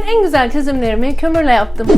Ben en güzel çizimlerimi kömürle yaptım.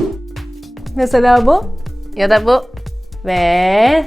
Mesela bu ya da bu ve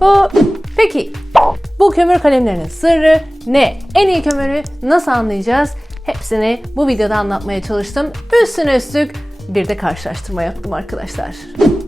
bu. Peki bu kömür kalemlerinin sırrı ne? En iyi kömürü nasıl anlayacağız? Hepsini bu videoda anlatmaya çalıştım. Üstüne üstlük bir de karşılaştırma yaptım arkadaşlar.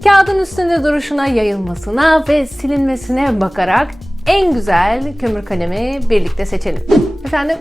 Kağıdın üstünde duruşuna, yayılmasına ve silinmesine bakarak en güzel kömür kalemi birlikte seçelim. Efendim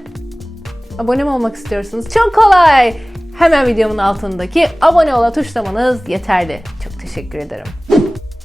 abone mi olmak istiyorsunuz? Çok kolay. Hemen videomun altındaki abone ola tuşlamanız yeterli. Çok teşekkür ederim.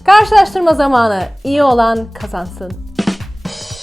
Karşılaştırma zamanı. İyi olan kazansın.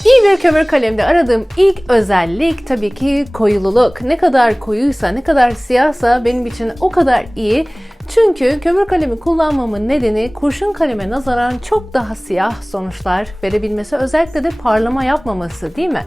İyi bir kömür kalemde aradığım ilk özellik tabii ki koyululuk. Ne kadar koyuysa, ne kadar siyahsa benim için o kadar iyi. Çünkü kömür kalemi kullanmamın nedeni kurşun kaleme nazaran çok daha siyah sonuçlar verebilmesi, özellikle de parlama yapmaması değil mi?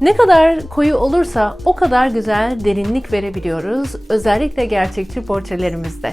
Ne kadar koyu olursa o kadar güzel derinlik verebiliyoruz. Özellikle gerçekçi portrelerimizde.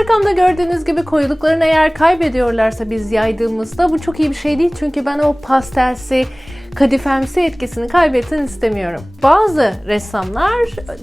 Arkamda gördüğünüz gibi koyuluklarını eğer kaybediyorlarsa biz yaydığımızda bu çok iyi bir şey değil. Çünkü ben o pastelsi, kadifemsi etkisini kaybetsin istemiyorum. Bazı ressamlar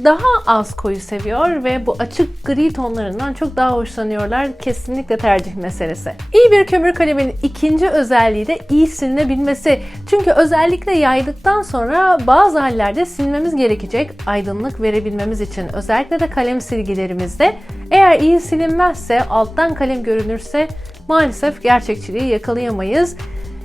daha az koyu seviyor ve bu açık gri tonlarından çok daha hoşlanıyorlar. Kesinlikle tercih meselesi. İyi bir kömür kalemin ikinci özelliği de iyi silinebilmesi. Çünkü özellikle yaydıktan sonra bazı hallerde silmemiz gerekecek aydınlık verebilmemiz için. Özellikle de kalem silgilerimizde eğer iyi silinmezse, alttan kalem görünürse maalesef gerçekçiliği yakalayamayız.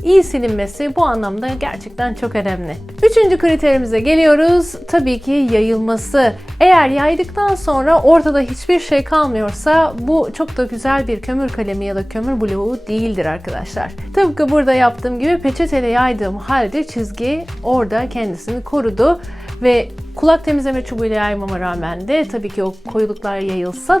İyi silinmesi bu anlamda gerçekten çok önemli. Üçüncü kriterimize geliyoruz. Tabii ki yayılması. Eğer yaydıktan sonra ortada hiçbir şey kalmıyorsa bu çok da güzel bir kömür kalemi ya da kömür bloğu değildir arkadaşlar. Tıpkı burada yaptığım gibi peçeteyle yaydığım halde çizgi orada kendisini korudu ve kulak temizleme çubuğuyla yaymama rağmen de tabii ki o koyuluklar yayılsa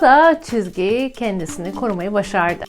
da çizgi kendisini korumayı başardı.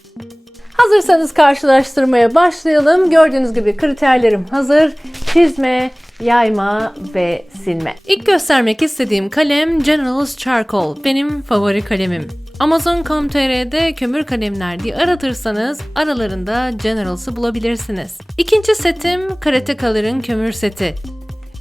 Hazırsanız karşılaştırmaya başlayalım. Gördüğünüz gibi kriterlerim hazır. Çizme, yayma ve silme. İlk göstermek istediğim kalem General's Charcoal. Benim favori kalemim. Amazon.com.tr'de kömür kalemler diye aratırsanız aralarında Generals'ı bulabilirsiniz. İkinci setim Karate Color'ın kömür seti.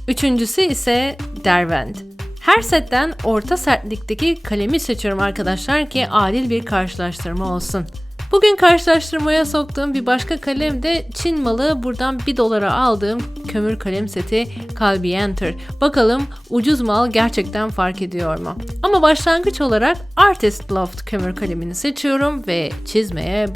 Üçüncüsü ise Derwent. Her setten orta sertlikteki kalemi seçiyorum arkadaşlar ki adil bir karşılaştırma olsun. Bugün karşılaştırmaya soktuğum bir başka kalem de Çin malı buradan 1 dolara aldığım kömür kalem seti Calbi Enter. Bakalım ucuz mal gerçekten fark ediyor mu? Ama başlangıç olarak Artist Loft kömür kalemini seçiyorum ve çizmeye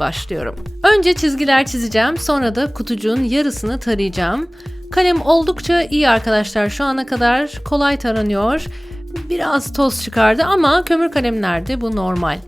başlıyorum. Önce çizgiler çizeceğim sonra da kutucuğun yarısını tarayacağım. Kalem oldukça iyi arkadaşlar şu ana kadar kolay taranıyor. Biraz toz çıkardı ama kömür kalemlerde bu normal.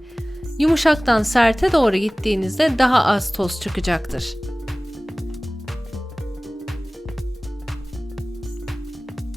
Yumuşaktan serte doğru gittiğinizde daha az toz çıkacaktır.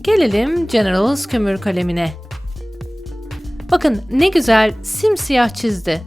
Gelelim General's kömür kalemine. Bakın ne güzel simsiyah çizdi.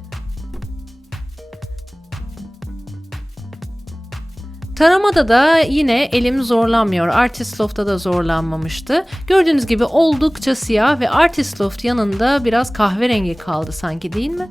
Taramada da yine elim zorlanmıyor. Artist Loft'ta da zorlanmamıştı. Gördüğünüz gibi oldukça siyah ve Artist Loft yanında biraz kahverengi kaldı sanki değil mi?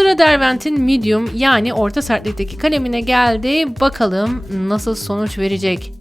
Sıra Derwent'in medium yani orta sertlikteki kalemine geldi. Bakalım nasıl sonuç verecek.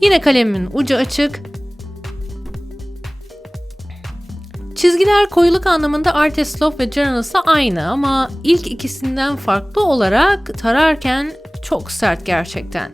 Yine kalemin ucu açık. Çizgiler koyuluk anlamında Artist Love ve Generals'a aynı ama ilk ikisinden farklı olarak tararken çok sert gerçekten.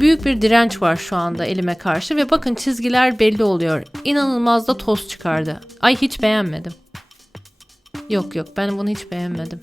Büyük bir direnç var şu anda elime karşı ve bakın çizgiler belli oluyor. İnanılmaz da toz çıkardı. Ay hiç beğenmedim. Yok yok ben bunu hiç beğenmedim.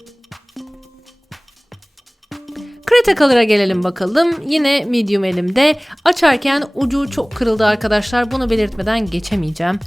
Criticaler'a gelelim bakalım. Yine medium elimde. Açarken ucu çok kırıldı arkadaşlar. Bunu belirtmeden geçemeyeceğim.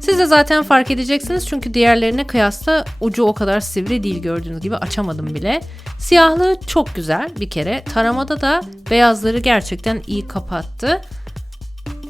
Siz de zaten fark edeceksiniz çünkü diğerlerine kıyasla ucu o kadar sivri değil gördüğünüz gibi açamadım bile. Siyahlığı çok güzel bir kere. Taramada da beyazları gerçekten iyi kapattı.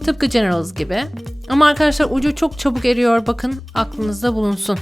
Tıpkı Generals gibi. Ama arkadaşlar ucu çok çabuk eriyor bakın aklınızda bulunsun.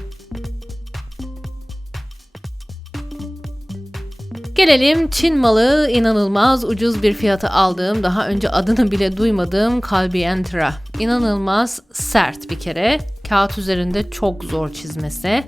Gelelim Çin malı inanılmaz ucuz bir fiyata aldığım daha önce adını bile duymadığım Kalbi Entra. İnanılmaz sert bir kere. Kağıt üzerinde çok zor çizmesi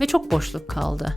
ve çok boşluk kaldı.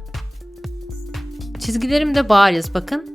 Çizgilerim de bariz bakın.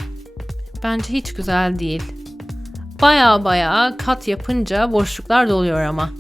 Bence hiç güzel değil. Baya baya kat yapınca boşluklar doluyor ama.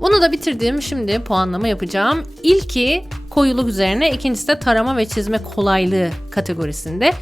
Bunu da bitirdim. Şimdi puanlama yapacağım. İlki koyuluk üzerine, ikincisi de tarama ve çizme kolaylığı kategorisinde.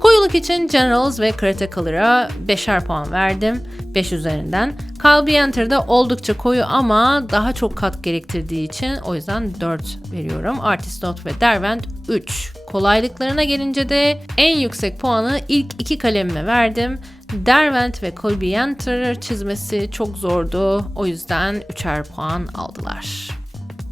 Koyuluk için Generals ve Critical'lara 5'er puan verdim. 5 üzerinden. Calbi Enter'da oldukça koyu ama daha çok kat gerektirdiği için o yüzden 4 veriyorum. Artist Note ve Derwent 3. Kolaylıklarına gelince de en yüksek puanı ilk iki kalemime verdim. Derwent ve Colby Enter çizmesi çok zordu. O yüzden 3'er puan aldılar.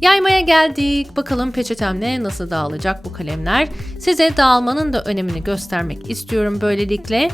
Yaymaya geldik. Bakalım peçetemle nasıl dağılacak bu kalemler. Size dağılmanın da önemini göstermek istiyorum böylelikle.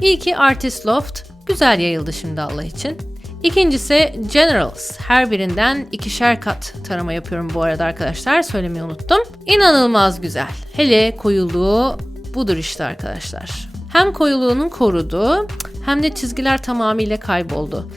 İlki Artist Loft. Güzel yayıldı şimdi Allah için. İkincisi Generals. Her birinden ikişer kat tarama yapıyorum bu arada arkadaşlar. Söylemeyi unuttum. İnanılmaz güzel. Hele koyuluğu budur işte arkadaşlar. Hem koyuluğunun korudu hem de çizgiler tamamıyla kayboldu.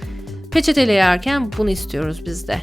Peçeteyle yerken bunu istiyoruz biz de.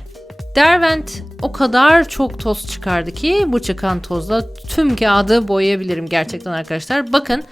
Derwent o kadar çok toz çıkardı ki bu çıkan tozla tüm kağıdı boyayabilirim gerçekten arkadaşlar. Bakın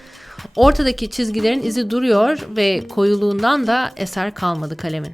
ortadaki çizgilerin izi duruyor ve koyuluğundan da eser kalmadı kalemin.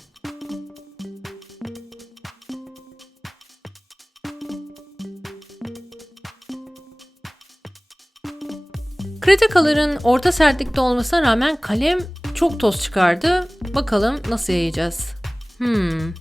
Critical'ların orta sertlikte olmasına rağmen kalem çok toz çıkardı. Bakalım nasıl yayacağız. Hmm.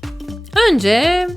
Önce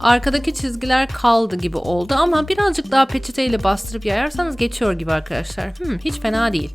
arkadaki çizgiler kaldı gibi oldu ama birazcık daha peçeteyle bastırıp yayarsanız geçiyor gibi arkadaşlar. Hmm, hiç fena değil.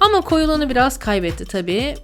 Ama koyuluğunu biraz kaybetti tabii.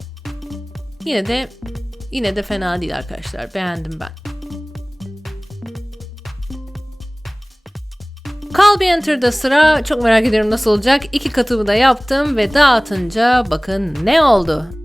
Yine de yine de fena değil arkadaşlar. Beğendim ben. Calbi Enter'da sıra. Çok merak ediyorum nasıl olacak. İki katımı da yaptım ve dağıtınca bakın ne oldu.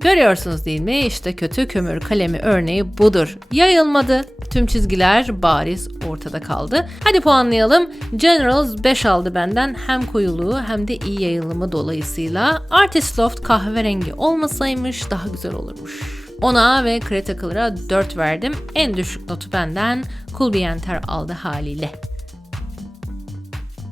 Görüyorsunuz değil mi? İşte kötü kömür kalemi örneği budur. Yayılmadı. Tüm çizgiler bariz ortada kaldı. Hadi puanlayalım. Generals 5 aldı benden. Hem koyuluğu hem de iyi yayılımı dolayısıyla. Artist Loft kahverengi olmasaymış daha güzel olurmuş. Ona ve Critical'lara 4 verdim. En düşük notu benden Kulbienter aldı haliyle.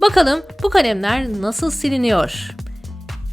Bakalım bu kalemler nasıl siliniyor?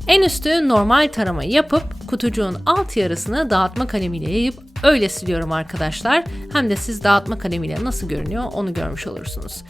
En üstü normal tarama yapıp kutucuğun alt yarısını dağıtma kalemiyle yayıp öyle siliyorum arkadaşlar. Hem de siz dağıtma kalemiyle nasıl görünüyor onu görmüş olursunuz.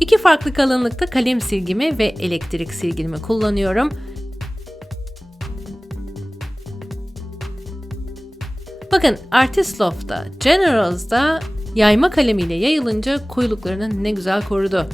İki farklı kalınlıkta kalem silgimi ve elektrik silgimi kullanıyorum. Bakın Artist Loft'ta, Generals'da yayma kalemiyle yayılınca koyuluklarını ne güzel korudu.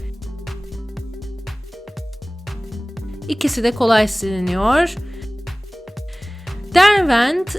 İkisi de kolay siliniyor. Derwent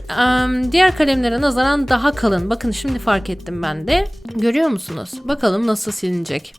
diğer kalemlere nazaran daha kalın. Bakın şimdi fark ettim ben de. Görüyor musunuz? Bakalım nasıl silinecek.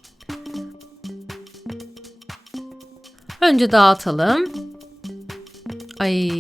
Önce dağıtalım. Ay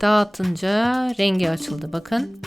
dağıtınca rengi açıldı bakın.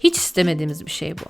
Hiç istemediğimiz bir şey bu.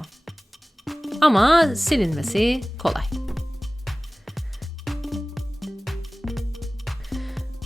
Ama silinmesi kolay.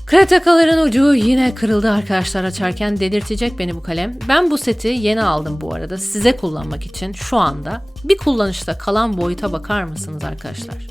Kretakaların ucu yine kırıldı arkadaşlar açarken delirtecek beni bu kalem. Ben bu seti yeni aldım bu arada size kullanmak için şu anda. Bir kullanışta kalan boyuta bakar mısınız arkadaşlar?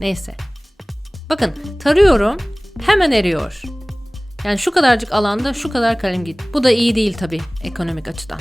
Neyse. Bakın tarıyorum hemen eriyor. Yani şu kadarcık alanda şu kadar kalem git. Bu da iyi değil tabi ekonomik açıdan.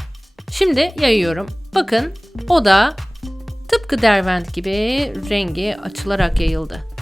Şimdi yayıyorum. Bakın o da tıpkı Derwent gibi rengi açılarak yayıldı.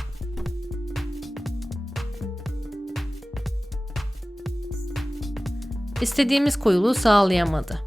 İstediğimiz koyuluğu sağlayamadı.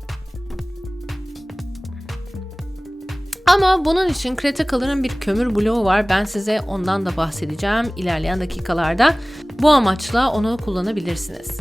Ama bunun için Critical'ın bir kömür bloğu var. Ben size ondan da bahsedeceğim ilerleyen dakikalarda. Bu amaçla onu kullanabilirsiniz.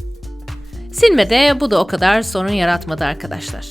Silmede bu da o kadar sorun yaratmadı arkadaşlar.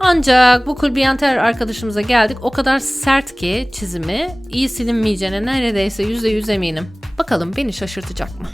Ancak bu kulbiyanter arkadaşımıza geldik. O kadar sert ki çizimi iyi silinmeyeceğine neredeyse %100 eminim. Bakalım beni şaşırtacak mı?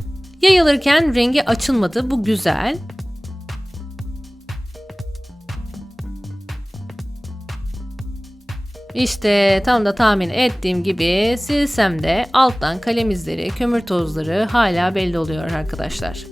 Yayılırken rengi açılmadı. Bu güzel. İşte tam da tahmin ettiğim gibi silsem de alttan kalem izleri, kömür tozları hala belli oluyor arkadaşlar.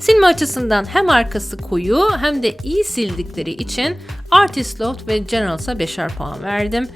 Silme açısından hem arkası koyu hem de iyi sildikleri için Artist Loft ve Generals'a 5'er puan verdim.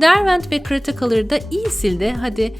Derwent ve Critical'ı da iyi sildi. Hadi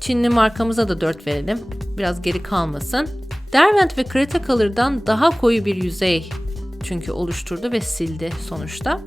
Çinli markamıza da 4 verelim. Biraz geri kalmasın. Derwent ve Critical'dan daha koyu bir yüzey çünkü oluşturdu ve sildi sonuçta.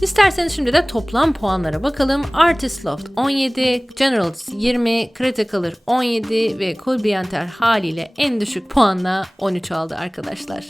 İsterseniz şimdi de toplam puanlara bakalım. Artist Loft 17, Generals 20, Criticaler 17 ve Colbienter haliyle en düşük puanla 13 aldı arkadaşlar.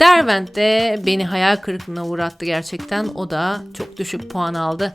Derwent de beni hayal kırıklığına uğrattı gerçekten. O da çok düşük puan aldı.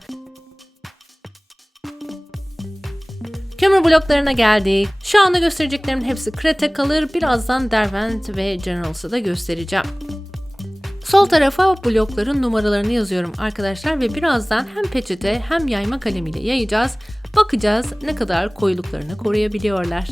Kömür bloklarına geldik. Şu anda göstereceklerimin hepsi Critical'ır. Birazdan Derwent ve Generals'ı da göstereceğim. Sol tarafa blokların numaralarını yazıyorum arkadaşlar ve birazdan hem peçete hem yayma kalemiyle yayacağız. Bakacağız ne kadar koyuluklarını koruyabiliyorlar.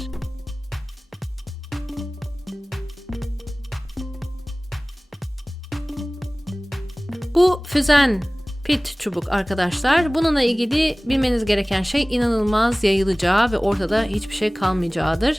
Bu füzen pit çubuk arkadaşlar. Bununla ilgili bilmeniz gereken şey inanılmaz yayılacağı ve ortada hiçbir şey kalmayacağıdır.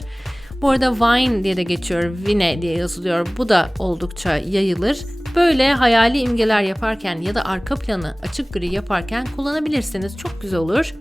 Bu arada Vine diye de geçiyor, Vine diye yazılıyor. Bu da oldukça yayılır. Böyle hayali imgeler yaparken ya da arka planı açık gri yaparken kullanabilirsiniz. Çok güzel olur.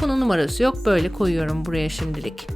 Bunun numarası yok. Böyle koyuyorum buraya şimdilik.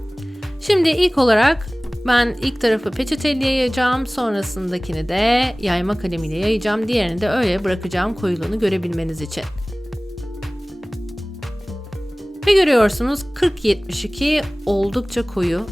Şimdi ilk olarak ben ilk tarafı peçeteyle yayacağım. Sonrasındakini de yayma kalemiyle yayacağım. Diğerini de öyle bırakacağım koyuluğunu görebilmeniz için. Ve görüyorsunuz 40-72 oldukça koyu.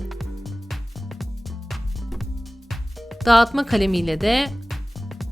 Dağıtma kalemiyle de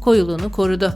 koyuluğunu korudu.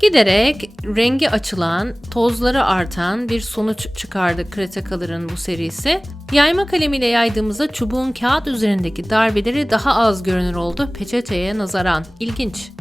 Giderek rengi açılan, tozları artan bir sonuç çıkardı Critical'ın bu serisi. Yayma kalemiyle yaydığımızda çubuğun kağıt üzerindeki darbeleri daha az görünür oldu peçeteye nazaran. İlginç.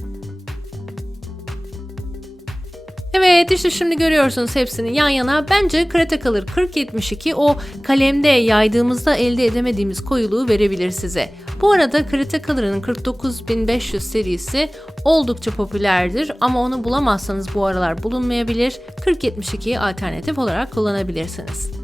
Evet işte şimdi görüyorsunuz hepsini yan yana. Bence Critical'ır 4072 o kalemde yaydığımızda elde edemediğimiz koyuluğu verebilir size. Bu arada Critical'ın 49500 serisi oldukça popülerdir ama onu bulamazsanız bu aralar bulunmayabilir. 4072'yi alternatif olarak kullanabilirsiniz.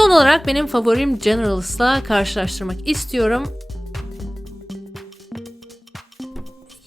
Son olarak benim favorim Generals'la karşılaştırmak istiyorum.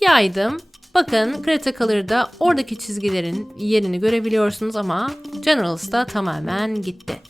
Yaydım. Bakın Critical'da oradaki çizgilerin yerini görebiliyorsunuz ama Generals'da tamamen gitti.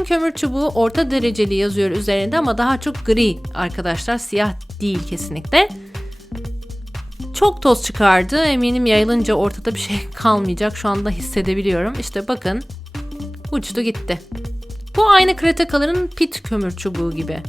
Derwent'in kömür çubuğu orta dereceli yazıyor üzerinde ama daha çok gri arkadaşlar. Siyah değil kesinlikle. Çok toz çıkardı. Eminim yayılınca ortada bir şey kalmayacak. Şu anda hissedebiliyorum. İşte bakın uçtu gitti. Bu aynı Critical'ın pit kömür çubuğu gibi.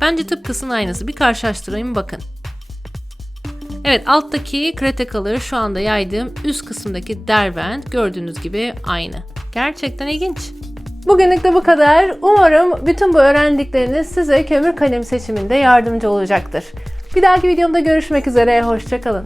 Bence tıpkısının aynısı. Bir karşılaştırayım bakın. Evet alttaki Critical'ı şu anda yaydığım üst kısımdaki Derwent gördüğünüz gibi aynı. Gerçekten ilginç. Bugünlük de bu kadar. Umarım bütün bu öğrendikleriniz size kömür kalem seçiminde yardımcı olacaktır. Bir dahaki videomda görüşmek üzere. Hoşçakalın.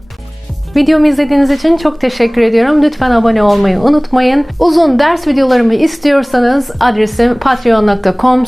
Videomu izlediğiniz için çok teşekkür ediyorum. Lütfen abone olmayı unutmayın. Uzun ders videolarımı istiyorsanız adresim patreon.com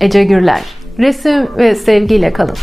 ecegürler. Resim ve sevgiyle kalın.